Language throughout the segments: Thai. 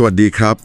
สวัสดีครับ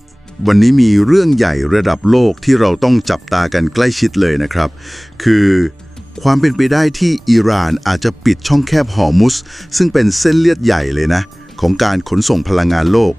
วันนี้มีเรื่องใหญ่ระดับโลกที่เราต้องจับตากันใกล้ชิดเลยนะครับ คือความเป็นไปได้ที่อิหร่านอาจจะปิดช่องแคบหอร์มุส ซึ่งเป็นเส้นเลือดใหญ่เลยนะ ของการขนส่งพลังงานโลก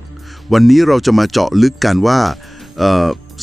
วันนี้เราจะมาเจาะลึกกันว่า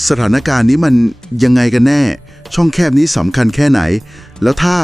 สถานการณ์นี้มันยังไงกันแน่ ช่องแคบนี้สำคัญแค่ไหน แล้วถ้า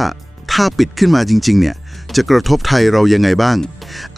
ถ้าปิดขึ้นมาจริง ๆ เนี่ยจะกระทบไทยเรายังไงบ้าง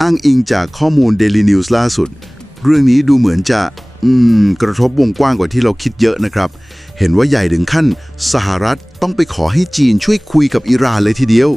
อ้างอิงจากข้อมูล Daily News ล่าสุด เรื่องนี้ดูเหมือนจะอืมกระทบวงกว้างกว่าที่เราคิดเยอะนะครับ เห็นว่าใหญ่ถึงขั้น สหรัฐต้องไปขอให้จีนช่วยคุยกับอิหร่านเลยทีเดียว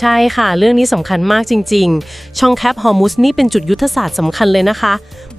ใช่ค่ะ เรื่องนี้สำคัญมากจริง ๆ ช่องแคบฮอร์มุสนี่เป็นจุดยุทธศาสตร์สำคัญเลยนะคะ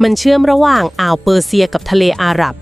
มันเชื่อมระหว่างอ่าวเปอร์เซียกับทะเลอาหรับ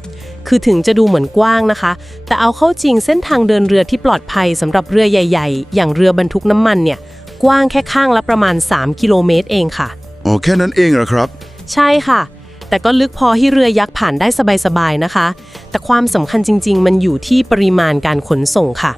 คือถึงจะดูเหมือนกว้างนะคะ แต่เอาเข้าจริงเส้นทางเดินเรือที่ปลอดภัยสำหรับเรือใหญ่ ๆ อย่างเรือบรรทุกน้ำมันเนี่ย กว้างแค่ข้างละประมาณ 3 กิโลเมตรเองค่ะ อ๋อแค่นั้นเองเหรอครับ ใช่ค่ะ แต่ก็ลึกพอให้เรือยักษ์ผ่านได้สบายๆนะคะ แต่ความสำคัญจริง ๆ มันอยู่ที่ปริมาณการขนส่งค่ะ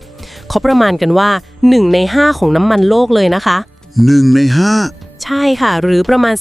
เขาประมาณกันว่า 1 ใน 5 ของน้ำมันโลกเลยนะคะหนึ่งในห้าใช่ค่ะ หรือประมาณ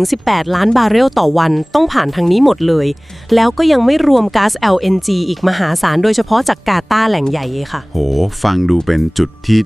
17-18 ล้านบาร์เรลต่อวันต้องผ่านทางนี้หมดเลย แล้วก็ยังไม่รวมก๊าซ LNG อีกมหาศาลโดยเฉพาะจากกาตาร์แหล่งใหญ่เลยค่ะ โห ฟังดูเป็นจุดที่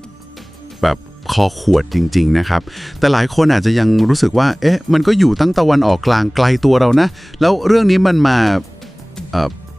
แบบ คอขวดจริง ๆ นะครับ แต่หลายคนอาจจะยังรู้สึกว่า เอ๊ะ มันก็อยู่ตั้งตะวันออกกลางไกลตัวเรานะ แล้วเรื่องนี้มันมา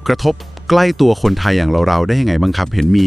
กระทบใกล้ตัวคนไทยอย่างเราๆได้ยังไงบ้างครับ เห็นมี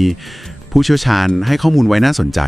ผู้เชี่ยวชาญให้ข้อมูลไว้น่าสนใจ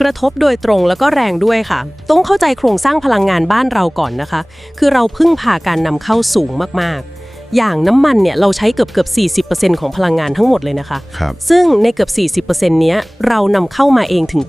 กระทบโดยตรงแล้วก็แรงด้วยค่ะ ต้องเข้าใจโครงสร้างพลังงานบ้านเราก่อนนะคะ คือเราพึ่งพาการนำเข้าสูงมากๆ อย่างน้ำมันเนี่ยเราใช้เกือบเกือบ40%ของพลังงานทั้งหมดเลยนะคะ ครับ ซึ่งในเกือบ 40%เนี้ยเรานำเข้ามาเองถึง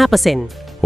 85% โห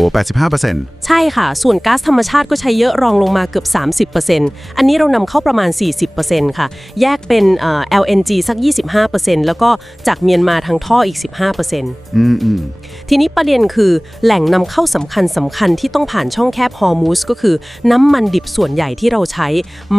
85%ใช่ค่ะ ส่วนก๊าซธรรมชาติก็ใช้เยอะรองลงมาเกือบ 30%อันนี้เรานำเข้าประมาณ 40%ค่ะ แยกเป็นเอ่อ LNG สัก 25%แล้วก็จากเมียนมาทางท่ออีก 15%อืมอืมทีนี้ประเด็นคือแหล่งนำเข้าสำคัญสำคัญที่ต้องผ่านช่องแคบฮอร์มูสก็คือน้ำมันดิบส่วนใหญ่ที่เราใช้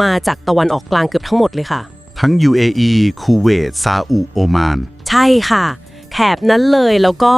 มาจากตะวันออกกลางเกือบทั้งหมดเลยค่ะ ทั้ง UAE คูเวตซาอุโอมาน ใช่ค่ะ แถบนั้นเลยแล้วก็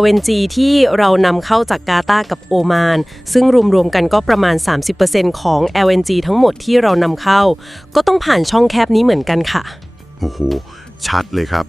LNG ที่เรานำเข้าจากกาตาร์กับโอมาน ซึ่งรวมๆกันก็ประมาณ 30%ของ LNG ทั้งหมดที่เรานำเข้า ก็ต้องผ่านช่องแคบนี้เหมือนกันค่ะ โอ้โห ชัดเลยครับ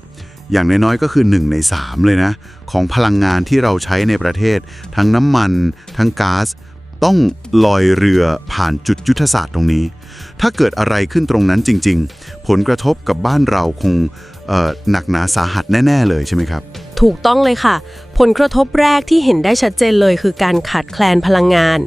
อย่างน้อยๆก็คือ 1 ใน 3 เลยนะ ของพลังงานที่เราใช้ในประเทศ ทั้งน้ำมัน ทั้งก๊าซ ต้องลอยเรือผ่านจุดยุทธศาสตร์ตรงนี้ ถ้าเกิดอะไรขึ้นตรงนั้นจริง ๆ ผลกระทบกับบ้านเราคงหนักหนาสาหัสแน่ ๆ เลยใช่ไหมครับ ถูกต้องเลยค่ะ ผลกระทบแรกที่เห็นได้ชัดเจนเลยคือการขาดแคลนพลังงาน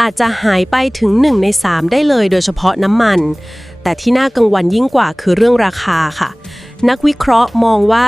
อาจจะหายไปถึง 1 ใน 3 ได้เลยโดยเฉพาะน้ำมัน แต่ที่น่ากังวลยิ่งกว่าคือเรื่องราคาค่ะ นักวิเคราะห์มองว่า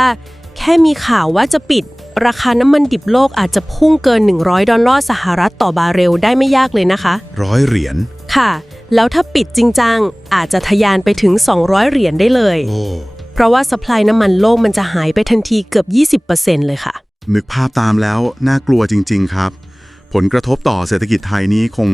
แค่มีข่าวว่าจะปิด ราคาน้ำมันดิบโลกอาจจะพุ่งเกิน 100 ดอลลาร์สหรัฐต่อบาร์เรลได้ไม่ยากเลยนะคะ ร้อยเหรียญ ค่ะ แล้วถ้าปิดจริงจังอาจจะทะยานไปถึง 200 เหรียญได้เลย โอ้ เพราะว่าสป라이น้ำมันโลกมันจะหายไปทันทีเกือบ 20%เลยค่ะ นึกภาพตามแล้วน่ากลัวจริง ๆ ครับ ผลกระทบต่อเศรษฐกิจไทยนี้คง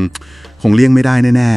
คงเลี่ยงไม่ได้แน่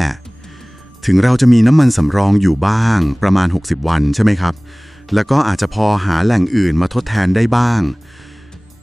ๆ ถึงเราจะมีน้ำมันสำรองอยู่บ้างประมาณ 60 วันใช่ไหมครับ แล้วก็อาจจะพอหาแหล่งอื่นมาทดแทนได้บ้าง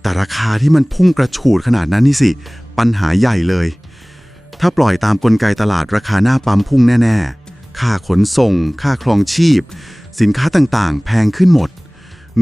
แต่ราคาที่มันพุ่งกระฉูดขนาดนั้นนี่สิ ปัญหาใหญ่เลย ถ้าปล่อยตามกลไกตลาดราคาหน้าปั๊มพุ่งแน่ๆ ค่าขนส่ง ค่าครองชีพ สินค้าต่างๆ แพงขึ้นหมด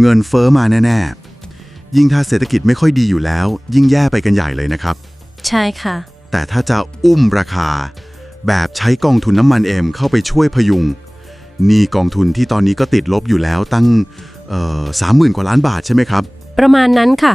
เงินเฟอ้อมาแน่ๆ ยิ่งถ้าเศรษฐกิจไม่ค่อยดีอยู่แล้ว ยิ่งแย่ไปกันใหญ่เลยนะครับ ใช่ค่ะ แต่ถ้าจะอุ้มราคา แบบใช้กองทุนน้ำมันเอ็มเข้าไปช่วยพยุงนี่กองทุนที่ตอนนี้ก็ติดลบอยู่แล้วตั้งสามหมื่นกว่าล้านบาทใช่ไหมครับ ประมาณนั้นค่ะ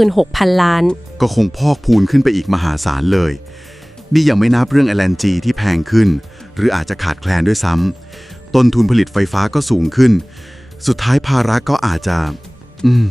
36,000 ล้าน ก็คงพอกพูนขึ้นไปอีกมหาศาลเลย นี่ยังไม่นับเรื่อง LNG ที่แพงขึ้น หรืออาจจะขาดแคลนด้วยซ้ำต้นทุนผลิตไฟฟ้าก็สูงขึ้น สุดท้ายภาระก็อาจจะ อืม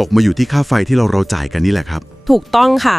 ตกมาอยู่ที่ค่าไฟที่เราเราจ่ายกันนี่แหละครับ ถูกต้องค่ะ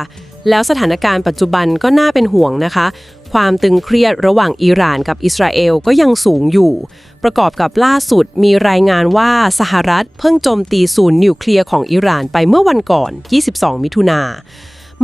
แล้วสถานการณ์ปัจจุบันก็น่าเป็นห่วงนะคะ ความตึงเครียดระหว่างอิหร่านกับอิสราเอลก็ยังสูงอยู่ ประกอบกับล่าสุดมีรายงานว่าสหรัฐเพิ่งโจมตีศูนย์นิวเคลียร์ของอิหร่านไปเมื่อวันก่อน 22 มิถุนา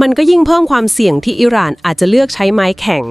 มันก็ยิ่งเพิ่มความเสี่ยงที่อิหร่านอาจจะเลือกใช้ไม้แข็ง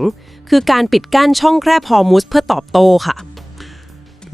คือการปิดกั้นช่องแคบฮอร์มุสเพื่อตอบโต้ค่ะ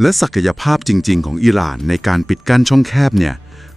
และศักยภาพจริง ๆ ของอิหร่านในการปิดกั้นช่องแคบเนี่ย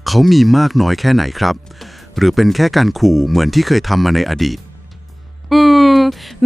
เขามีมากน้อยแค่ไหนครับ หรือเป็นแค่การขู่เหมือนที่เคยทำมาในอดีต อืม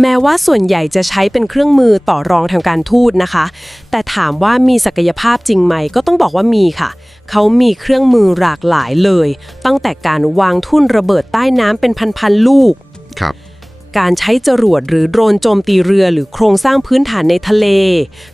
แม้ว่าส่วนใหญ่จะใช้เป็นเครื่องมือต่อรองทางการทูตนะคะ แต่ถามว่ามีศักยภาพจริงไหมก็ต้องบอกว่ามีค่ะ เขามีเครื่องมือหลากหลายเลย ตั้งแต่การวางทุ่นระเบิดใต้น้ำเป็นพันๆลูก ครับ การใช้จรวดหรือโดรนโจมตีเรือหรือโครงสร้างพื้นฐานในทะเล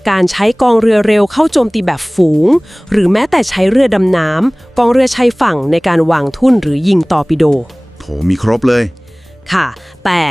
การใช้กองเรือเร็วเข้าโจมตีแบบฝูง หรือแม้แต่ใช้เรือดำน้ำกองเรือชายฝั่งในการวางทุ่นหรือยิงตอร์ปิโดโถมีครบเลย ค่ะ แต่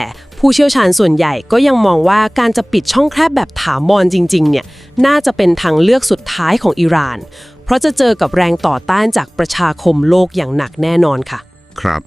ผู้เชี่ยวชาญส่วนใหญ่ก็ยังมองว่าการจะปิดช่องแคบแบบถาวรจริงๆเนี่ยน่าจะเป็นทางเลือกสุดท้ายของอิหร่าน เพราะจะเจอกับแรงต่อต้านจากประชาคมโลกอย่างหนักแน่นอนค่ะ ครับ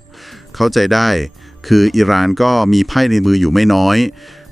เข้าใจได้คืออิหร่านก็มีไพ่ในมืออยู่ไม่น้อย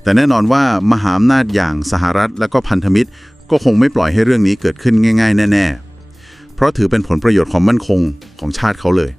แต่แน่นอนว่ามหาอำนาจอย่างสหรัฐและก็พันธมิตร ก็คงไม่ปล่อยให้เรื่องนี้เกิดขึ้นง่าย ๆ แน่ ๆ เพราะถือเป็นผลประโยชน์ความมั่นคงของชาติเขาเลย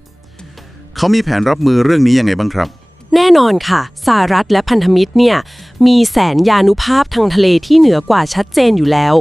เขามีแผนรับมือเรื่องนี้ยังไงบ้างครับ แน่นอนค่ะสหรัฐและพันธมิตรเนี่ยมีแสนยานุภาพทางทะเลที่เหนือกว่าชัดเจนอยู่แล้ว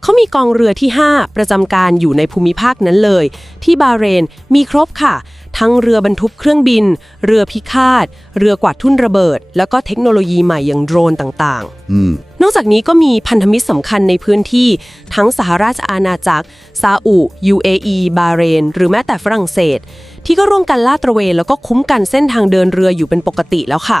เขามีกองเรือที่ 5 ประจำการอยู่ในภูมิภาคนั้นเลย ที่บาห์เรนมีครบค่ะ ทั้งเรือบรรทุกเครื่องบิน เรือพิฆาต เรือกวาดทุ่นระเบิด แล้วก็เทคโนโลยีใหม่อย่างโดรนต่างๆอืมนอกจากนี้ก็มีพันธมิตรสำคัญในพื้นที่ ทั้งสหราชอาณาจักร ซาอุ UAE บาห์เรน หรือแม้แต่ฝรั่งเศส ที่ก็ร่วมกันลาดตระเวนแล้วก็คุ้มกันเส้นทางเดินเรืออยู่เป็นปกติแล้วค่ะ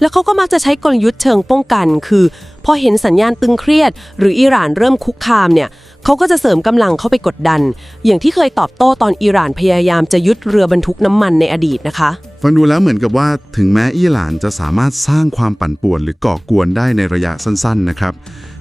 แล้วเขาก็มักจะใช้กลยุทธ์เชิงป้องกัน คือ พอเห็นสัญญาณตึงเครียด หรืออิหร่านเริ่มคุกคามเนี่ยเขาก็จะเสริมกำลังเข้าไปกดดัน อย่างที่เคยตอบโต้ตอนอิหร่านพยายามจะยึดเรือบรรทุกน้ำมันในอดีตนะคะ ฟังดูแล้วเหมือนกับว่าถึงแม้อิหร่านจะสามารถสร้างความปั่นป่วนหรือก่อกวนได้ในระยะสั้น ๆ นะครับ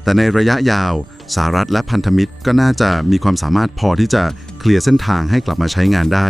แต่ในระยะยาวสหรัฐและพันธมิตรก็น่าจะมีความสามารถพอที่จะเคลียร์เส้นทางให้กลับมาใช้งานได้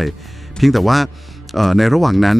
เพียงแต่ว่าในระหว่างนั้น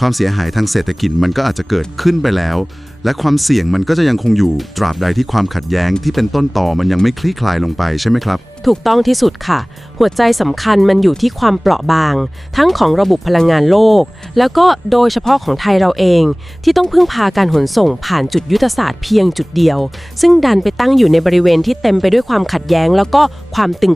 ความเสียหายทางเศรษฐกิจมันก็อาจจะเกิดขึ้นไปแล้ว และความเสี่ยงมันก็จะยังคงอยู่ตราบใดที่ความขัดแย้งที่เป็นต้นต่อมันยังไม่คลี่คลายลงไปใช่ไหมครับ ถูกต้องที่สุดค่ะ หัวใจสำคัญมันอยู่ที่ความเปราะบาง ทั้งของระบบพลังงานโลก แล้วก็โดยเฉพาะของไทยเราเอง ที่ต้องพึ่งพาการขนส่งผ่านจุดยุทธศาสตร์เพียงจุดเดียว ซึ่งดันไปตั้งอยู่ในบริเวณที่เต็มไปด้วยความขัดแย้ง แล้วก็ความตึง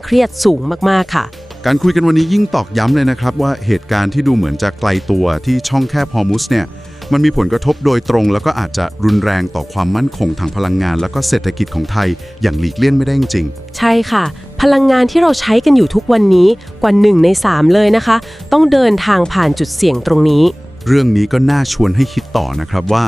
เครียดสูงมากๆค่ะ การคุยกันวันนี้ยิ่งตอกย้ำเลยนะครับว่าเหตุการณ์ที่ดูเหมือนจะไกลตัวที่ช่องแคบฮอร์มุสเนี่ยมันมีผลกระทบโดยตรง แล้วก็อาจจะรุนแรงต่อความมั่นคงทางพลังงาน แล้วก็เศรษฐกิจของไทยอย่างหลีกเลี่ยงไม่ได้จริงใช่ค่ะ พลังงานที่เราใช้กันอยู่ทุกวันนี้กว่าหนึ่งในสามเลยนะคะ ต้องเดินทางผ่านจุดเสี่ยงตรงนี้ๆเรื่องนี้ก็น่าชวนให้คิดต่อนะครับว่า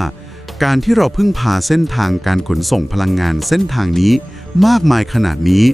การที่เราพึ่งพาเส้นทางการขนส่งพลังงานเส้นทางนี้ มากมายขนาดนี้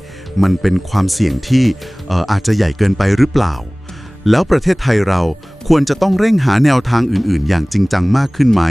มันเป็นความเสี่ยงที่อออาจจะใหญ่เกินไปหรือเปล่า แล้วประเทศไทยเราควรจะต้องเร่งหาแนวทางอื่น ๆ อย่างจริงจังมากขึ้นไหม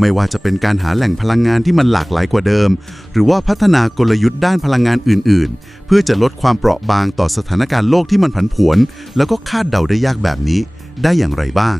ไม่ว่าจะเป็นการหาแหล่งพลังงานที่มันหลากหลายกว่าเดิม หรือว่าพัฒนากลยุทธ์ด้านพลังงานอื่น ๆ เพื่อจะลดความเปราะบางต่อสถานการณ์โลกที่มันผันผวน แล้วก็คาดเดาได้ยากแบบนี้ ได้อย่างไรบ้าง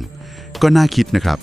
ก็น่าคิดนะครับ